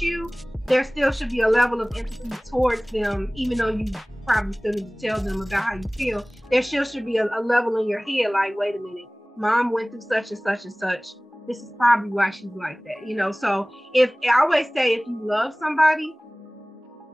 you, there still should be a level of empathy towards them, even though you probably still need to tell them about how you feel. There still should be a, a level in your head like, wait a minute, mom went through such and such and such. This is probably why she's like that, you know. So if I always say, if you love somebody,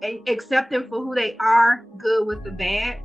and accept them for who they are, good with the bad,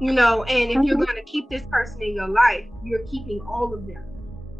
you know. And if mm-hmm. you're going to keep this person in your life, you're keeping all of them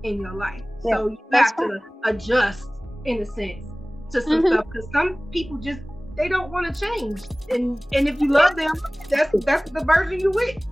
in your life. Yeah, so you have to adjust in a sense to some mm-hmm. stuff because some people just they don't want to change. And and if you love them, that's that's the version you with.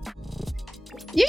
Yeah.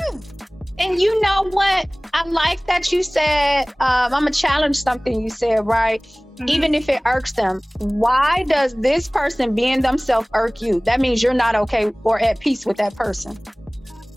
And you know what? I like that you said, um, I'm gonna challenge something you said, right? Mm-hmm. Even if it irks them, why does this person being themselves irk you? That means you're not okay or at peace with that person.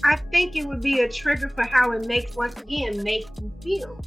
I think it would be a trigger for how it makes, once again, make you feel.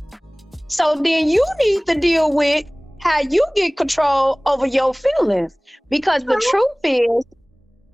So then you need to deal with how you get control over your feelings. Because the uh-huh. truth is,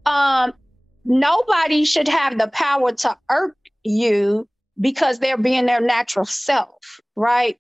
um, nobody should have the power to irk you because they're being their natural self, right?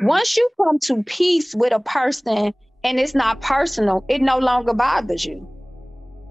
Hmm. Once you come to peace with a person and it's not personal, it no longer bothers you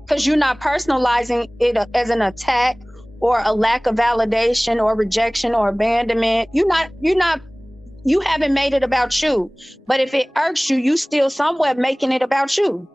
because you're not personalizing it as an attack or a lack of validation or rejection or abandonment. You're not you're not you haven't made it about you. But if it irks you, you still somewhat making it about you.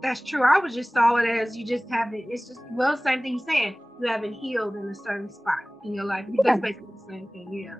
That's true. I was just saw it as you just haven't, it's just, well, same thing you're saying. You haven't healed in a certain spot in your life. Yeah. That's basically the same thing. Yeah.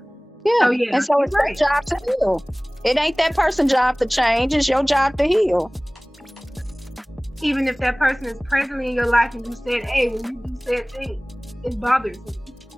Yeah. So, yeah. And so it's right. your job to heal. It ain't that person's job to change, it's your job to heal. Even if that person is presently in your life and you said, hey, when you do sad things, it bothers me.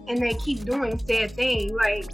And they keep doing sad things, like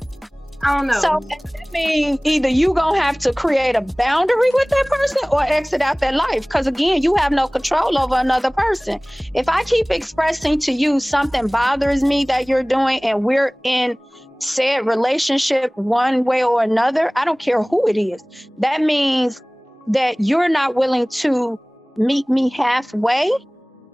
I don't know. So that means either you gonna have to create a boundary with that person or exit out that life. Because again, you have no control over another person. If I keep expressing to you something bothers me that you're doing, and we're in said relationship one way or another, I don't care who it is. That means that you're not willing to meet me halfway.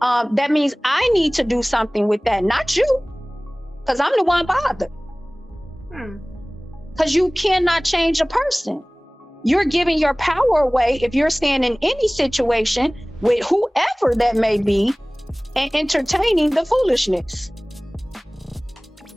Um, that means I need to do something with that, not you, because I'm the one bothered. Hmm. Because you cannot change a person. You're giving your power away if you're standing in any situation with whoever that may be and entertaining the foolishness.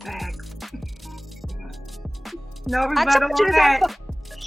Facts. No rebuttal on that.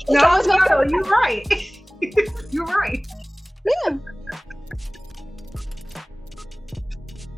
No rebuttal. You're right. you're right. Yeah.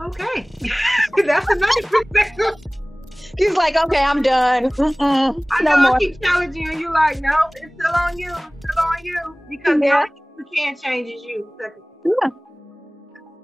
Okay. That's another perspective. He's like, okay, I'm done. Mm-mm, I know no I keep challenging you, and you're like, no, it's still on you. It's still on you. Because yeah. you can't change is you. Yeah.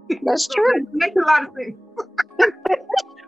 That's so true. It makes a lot of sense. but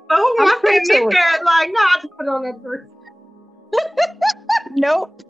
who wants to admit that? Like, no, I just put on that person. nope.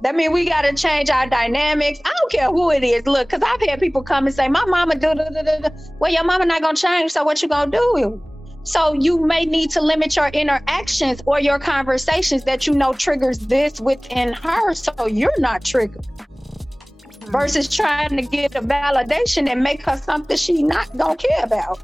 That means we got to change our dynamics. I don't care who it is. Look, because I've had people come and say, "My mama do do do do." Well, your mama not gonna change. So what you gonna do? So you may need to limit your interactions or your conversations that you know triggers this within her, so you're not triggered. Mm-hmm. Versus trying to get a validation and make her something she not gonna care about.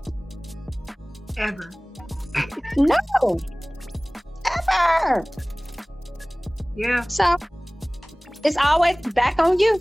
Ever. no. Ever. Yeah. So it's always back on you.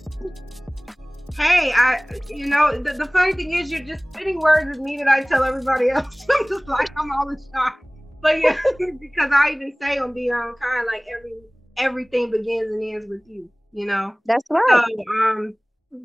Hey, I, you know, the, the funny thing is, you're just spitting words with me that I tell everybody else. I'm just like, I'm all in shock. But yeah, because I even say on Beyond Kind, like every everything begins and ends with you. You know. That's right. So, um,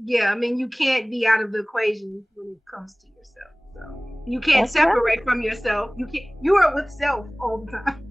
yeah, I mean, you can't be out of the equation when it comes to yourself. So you can't That's separate right. from yourself. You can't. You are with self all the time.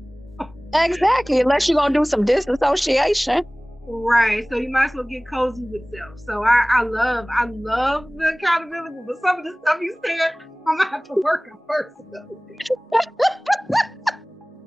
exactly, unless you're gonna do some disassociation. Right. So you might as well get cozy with self. So I, I love, I love the accountability, but some of the stuff you said, I'm gonna have to work on first.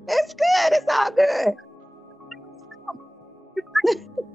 it's good. It's all good.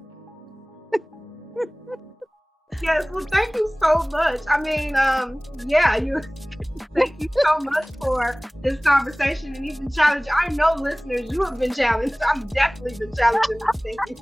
yes. Well, thank you so much. I mean, um, yeah, you thank you so much for this conversation and even challenge. I know listeners, you have been challenged. I've definitely been challenged Thank you.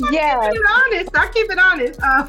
yeah. keep it honest. I keep it honest. Uh,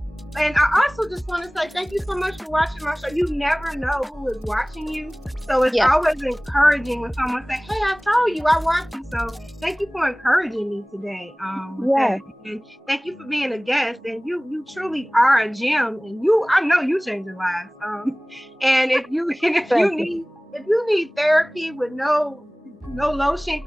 and I also just want to say thank you so much for watching my show. You never know who is watching you. So it's yes. always encouraging when someone say, Hey, I saw you, I watched you. So thank you for encouraging me today. Um yeah. and thank you for being a guest. And you you truly are a gem and you I know you change your lives. Um and if you and if you need if you need therapy with no no lotion,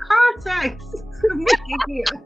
contact me again.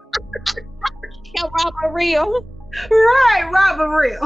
Help out for real right, Raw But Real.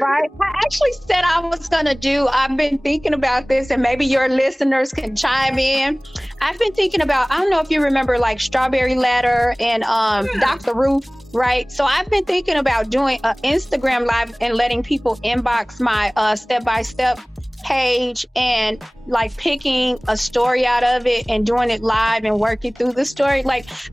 right. I actually said I was gonna do. I've been thinking about this, and maybe your listeners can chime in. I've been thinking about. I don't know if you remember, like Strawberry Letter and um, yeah. Dr. Ruth. Right. So I've been thinking about doing an Instagram live and letting people inbox my step by step page and like picking a story out of it and doing it live and working through the story. Like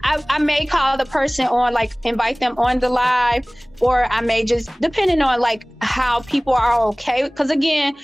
I, I may call the person on, like invite them on the live, or I may just depending on like how people are okay. Because again,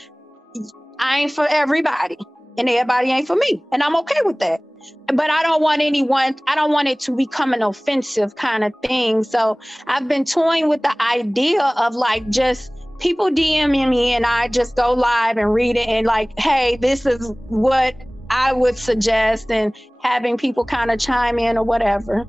I ain't for everybody, and everybody ain't for me, and I'm okay with that. But I don't want anyone, I don't want it to become an offensive kind of thing. So I've been toying with the idea of like just people DMing me and I just go live and read it and like, hey, this is what I would suggest and having people kind of chime in or whatever.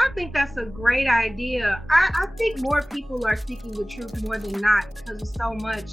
I think that's a great idea. I, I think more people are seeking the truth more than not because of so much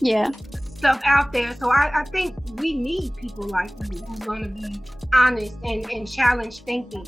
yeah stuff out there. So I, I think we need people like you who's gonna be honest and, and challenge thinking.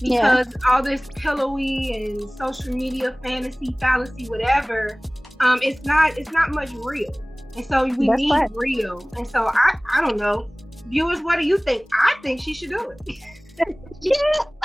Because yeah. all this pillowy and social media fantasy, fallacy, whatever, um, it's not it's not much real. And so we That's need right. real. And so I I don't know. Viewers, what do you think? I think she should do it. yeah,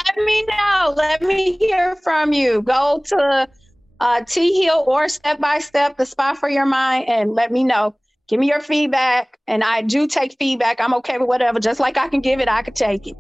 let me know. Let me hear from you. Go to uh, T Hill or Step by Step, the spot for your mind, and let me know. Give me your feedback. And I do take feedback. I'm okay with whatever. Just like I can give it, I can take it.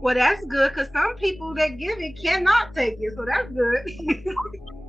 Well, that's good because some people that give it cannot take it. So that's good.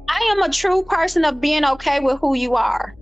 I am a true person of being okay with who you are.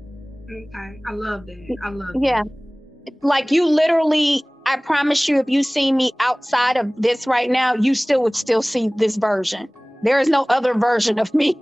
Okay. I love that. I love it. Yeah. That. Like you literally, I promise you, if you see me outside of this right now, you still would still see this version. There is no other version of me.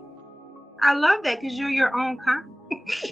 I love that because you're your own kind.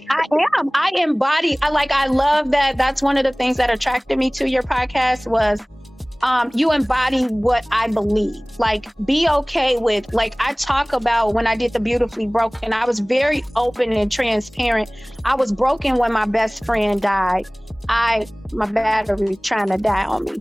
I am. I embody. I like. I love that. That's one of the things that attracted me to your podcast was um, you embody what I believe. Like, be okay with, like, I talk about when I did the Beautifully Broken, I was very open and transparent. I was broken when my best friend died. I, my battery trying to die on me.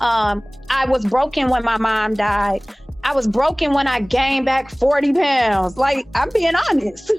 Um, I was broken when my mom died. I was broken when I gained back 40 pounds. Like, I'm being honest.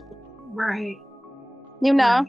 Right. You know?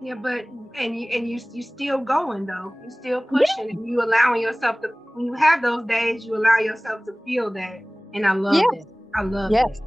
Yeah, but and you and you you still going though. You still pushing yeah. and you allowing yourself to when you have those days, you allow yourself to feel that. And I love yes. it. I love yes. it.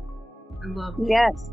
I love it. Yes.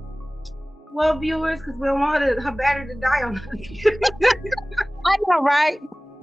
Well, viewers, because we don't want her, her battery to die on us. I know, right?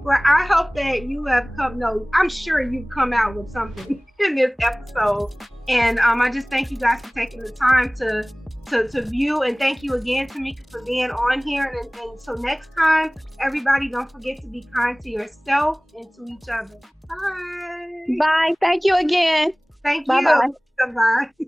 Well, I hope that you have come. No, I'm sure you've come out with something in this episode, and um, I just thank you guys for taking the time to to, to view. And thank you again, Tamika, for being on here. And, and so next time, everybody, don't forget to be kind to yourself and to each other. Bye. Bye. Thank you again. Thank Bye-bye. you. Bye bye.